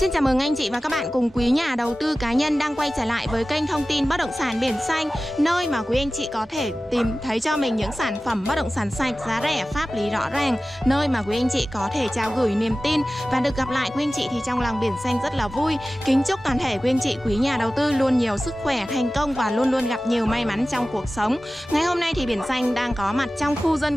Xin chào mừng anh chị và các bạn cùng quý nhà đầu tư cá nhân đang quay trở lại với kênh thông tin bất động sản biển xanh Nơi mà quý anh chị có thể tìm thấy cho mình những sản phẩm bất động sản sạch, giá rẻ, pháp lý rõ ràng Nơi mà quý anh chị có thể trao gửi niềm tin. Và được gặp lại quý anh chị thì trong lòng biển xanh rất là vui. Kính chúc toàn thể quý anh chị quý nhà đầu tư luôn nhiều sức khỏe, thành công và luôn luôn gặp nhiều may mắn trong cuộc sống. Ngày hôm nay thì biển xanh đang có mặt trong khu dân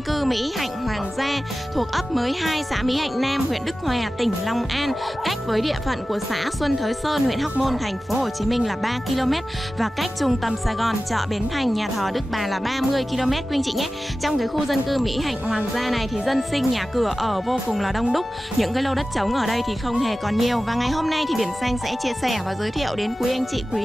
cư Mỹ Hạnh Hoàng Gia Thuộc ấp mới 2 xã Mỹ Hạnh Nam, huyện Đức Hòa, tỉnh Long An. Cách với địa phận phận của xã Xuân Thới Sơn, huyện Hóc Môn, thành phố Hồ Chí Minh là 3 km và cách trung tâm Sài Gòn, chợ Bến Thành, nhà thờ Đức Bà là 30 km quý anh chị nhé. Trong cái khu dân cư Mỹ Hạnh Hoàng gia này thì dân sinh nhà cửa ở vô cùng là đông đúc. Những cái lô đất trống ở đây thì không hề còn nhiều và ngày hôm nay thì Biển Xanh sẽ chia sẻ và giới thiệu đến quý anh chị quý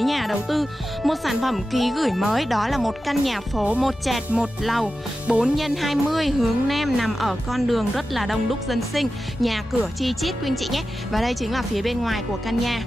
nhà đầu tư một sản phẩm ký gửi mới đó là một căn nhà phố một trệt một lầu 4 x 20 hướng Nam nằm ở con đường rất là đông đúc dân sinh, nhà cửa chi chít quý anh chị nhé. Và đây chính là phía bên ngoài của căn nhà.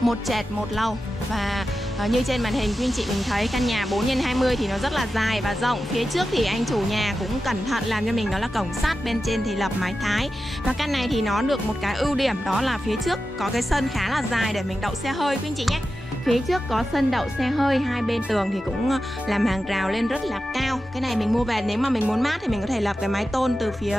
Một trệt một lầu và uh, như trên màn hình quý anh chị mình thấy căn nhà 4 x 20 thì nó rất là dài và rộng. Phía trước thì anh chủ nhà cũng cẩn thận làm cho mình đó là cổng sắt bên trên thì lập mái thái. Và căn này thì nó được một cái ưu điểm đó là phía trước có cái sân khá là dài để mình đậu xe hơi quý anh chị nhé. Phía trước có sân đậu xe hơi hai bên tường thì cũng ờ, làm hàng rào lên rất là cao. Cái này mình mua về nếu mà mình muốn mát thì mình có thể lập cái mái tôn từ phía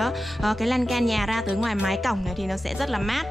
uh, cái lan can nhà ra tới ngoài mái cổng này thì nó sẽ rất là mát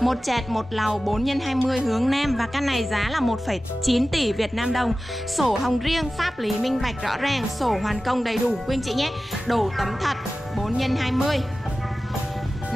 một chẹt một lầu 4 x 20 hướng Nam và căn này giá là 1,9 tỷ Việt Nam đồng. Sổ hồng riêng, pháp lý minh bạch rõ ràng, sổ hoàn công đầy đủ quý anh chị nhé. Đổ tấm thật 4 x 20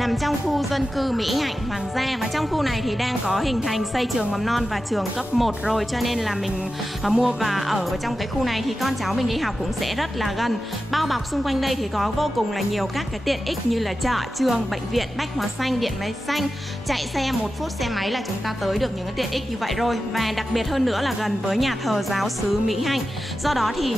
nằm trong khu dân cư Mỹ Hạnh, Hoàng Gia và trong khu này thì đang có hình thành xây trường mầm non và trường cấp 1 rồi cho nên là mình à, mua và ở trong cái khu này thì con cháu mình đi học cũng sẽ rất là gần. Bao bọc xung quanh đây thì có vô cùng là nhiều các cái tiện ích như là chợ, trường, bệnh viện, bách hóa xanh, điện máy xanh. Chạy xe một phút xe máy là chúng ta tới được những cái tiện ích như vậy rồi và đặc biệt hơn nữa là gần với nhà thờ giáo xứ Mỹ Hạnh. Do đó thì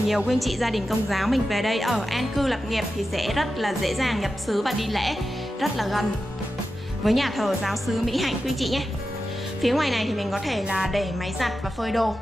nhiều quý anh chị gia đình công giáo mình về đây ở an cư lập nghiệp thì sẽ rất là dễ dàng nhập xứ và đi lễ rất là gần. Với nhà thờ giáo sứ Mỹ Hạnh, quý chị nhé. Phía ngoài này thì mình có thể là để máy giặt và phơi đồ.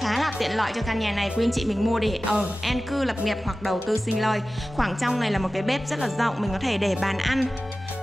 Khá là tiện lợi cho căn nhà này, quý anh chị. Mình mua để ở an cư, lập nghiệp hoặc đầu tư sinh lời. Khoảng trong này là một cái bếp rất là rộng, mình có thể để bàn ăn.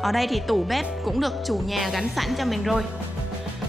Ở đây thì tủ bếp cũng được chủ nhà gắn sẵn cho mình rồi.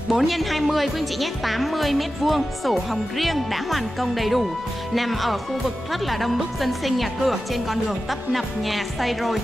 4 x 20 quý anh chị nhé. 80 mét vuông, sổ hồng riêng đã hoàn công đầy đủ. Nằm ở khu vực rất là đông đúc dân sinh nhà cửa, trên con đường tấp nập, nhà xây rồi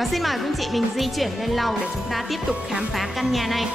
và xin mời quý anh chị mình di chuyển lên lầu để chúng ta tiếp tục khám phá căn nhà này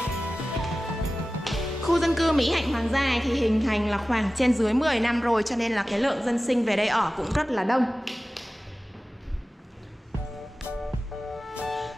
Khu dân cư Mỹ Hạnh Hoàng gia này thì hình thành là khoảng trên dưới 10 năm rồi cho nên là cái lượng dân sinh về đây ở cũng rất là đông.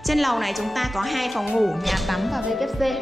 Trên lầu này chúng ta có hai phòng ngủ, nhà tắm và WC.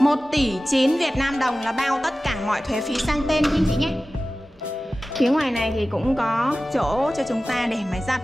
1 tỷ 9 Việt Nam đồng là bao tất cả mọi thuế phí sang tên quý anh chị nhé. Phía ngoài này thì cũng có chỗ cho chúng ta để máy giặt.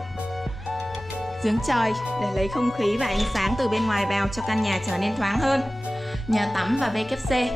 Giếng trời, để lấy không khí và ánh sáng từ bên ngoài vào cho căn nhà trở nên thoáng hơn. Nhà tắm và WC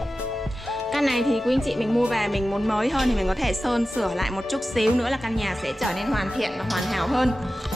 Căn này thì quý anh chị mình mua về mình muốn mới hơn thì mình có thể sơn sửa lại một chút xíu nữa là căn nhà sẽ trở nên hoàn thiện và hoàn hảo hơn.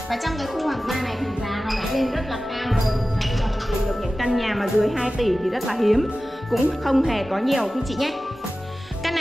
Và trong cái khu hoàng gia này thì giá nó đã lên rất là cao rồi. Bây giờ mình tìm được những căn nhà mà dưới 2 tỷ thì rất là hiếm. Cũng không hề có nhiều, quý chị nhé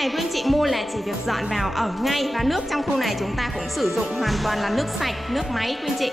này quý anh chị mua là chỉ việc dọn vào ở ngay Và nước trong khu này chúng ta cũng sử dụng hoàn toàn là nước sạch, nước máy quý anh chị.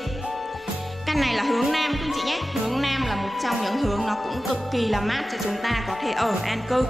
Căn này là hướng Nam quý anh chị nhé. Hướng Nam là một trong những hướng nó cũng cực kỳ là mát cho chúng ta có thể ở an cư.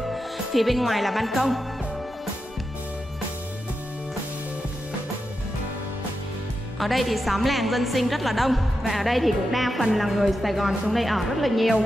Phía bên ngoài là ban công. Ở đây thì xóm làng dân sinh rất là đông. Và ở đây thì cũng đa phần là người Sài Gòn xuống đây ở rất là nhiều.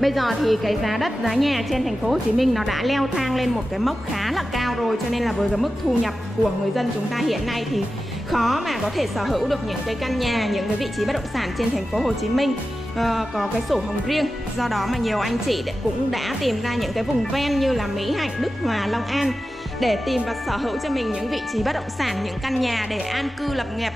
Bây giờ thì cái giá đất, giá nhà trên thành phố Hồ Chí Minh nó đã leo thang lên một cái mốc khá là cao rồi cho nên là với cái mức thu nhập của người dân chúng ta hiện nay thì khó mà có thể sở hữu được những cái căn nhà, những cái vị trí bất động sản trên thành phố Hồ Chí Minh uh, có cái sổ hồng riêng. Do đó mà nhiều anh chị cũng đã tìm ra những cái vùng ven như là Mỹ Hạnh, Đức Hòa, Long An để tìm và sở hữu cho mình những vị trí bất động sản, những căn nhà để an cư lập nghiệp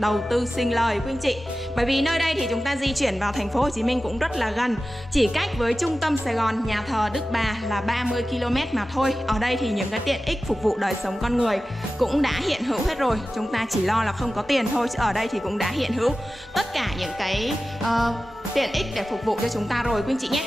đầu tư sinh lời quý anh chị. Bởi vì nơi đây thì chúng ta di chuyển vào thành phố Hồ Chí Minh cũng rất là gần. Chỉ cách với trung tâm Sài Gòn nhà thờ Đức Bà là 30 km mà thôi. Ở đây thì những cái tiện ích phục vụ đời sống con người cũng đã hiện hữu hết rồi. Chúng ta chỉ lo là không có tiền thôi chứ ở đây thì cũng đã hiện hữu tất cả những cái uh, tiện ích để phục vụ cho chúng ta rồi quý anh chị nhé.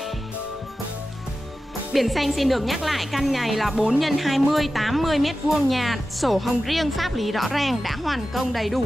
Biển xanh xin được nhắc lại căn này là 4 x 20 80 m vuông nhà sổ hồng riêng pháp lý rõ ràng đã hoàn công đầy đủ.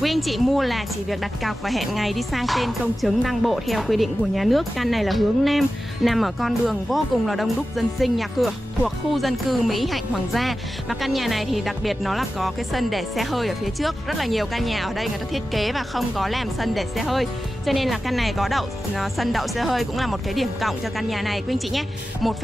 Quý anh chị mua là chỉ việc đặt cọc và hẹn ngày đi sang tên công chứng đăng bộ theo quy định của nhà nước. Căn này là hướng Nam, nằm ở con đường vô cùng là đông đúc dân sinh nhà cửa thuộc khu dân cư Mỹ Hạnh Hoàng Gia. Và căn nhà này thì đặc biệt nó là có cái sân để xe hơi ở phía trước. Rất là nhiều căn nhà ở đây người ta thiết kế và không có làm sân để xe hơi. Cho nên là căn này có đậu ờ, sân đậu xe hơi cũng là một cái điểm cộng cho căn nhà này quý anh chị nhé.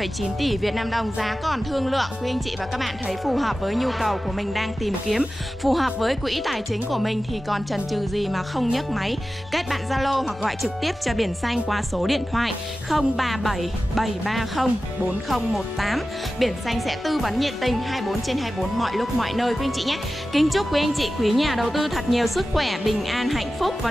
1,9 tỷ Việt Nam đồng giá còn thương lượng quý anh chị và các bạn thấy phù hợp với nhu cầu của mình đang tìm kiếm, phù hợp với quỹ tài chính của mình thì còn chần chừ gì mà không nhấc máy. Kết bạn Zalo hoặc gọi trực tiếp cho Biển Xanh qua số điện thoại 037 730 4018. Biển Xanh sẽ tư vấn nhiệt tình 24 trên 24 mọi lúc mọi nơi quý anh chị nhé. Kính chúc quý anh chị quý nhà đầu tư thật nhiều sức khỏe, bình an, hạnh phúc và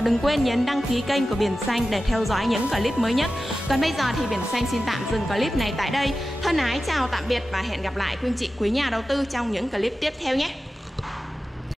đừng quên nhấn đăng ký kênh của Biển Xanh để theo dõi những clip mới nhất. Còn bây giờ thì Biển Xanh xin tạm dừng clip này tại đây đây. Thân ái chào tạm biệt và hẹn gặp lại quý anh chị, quý nhà đầu tư trong những clip tiếp theo nhé.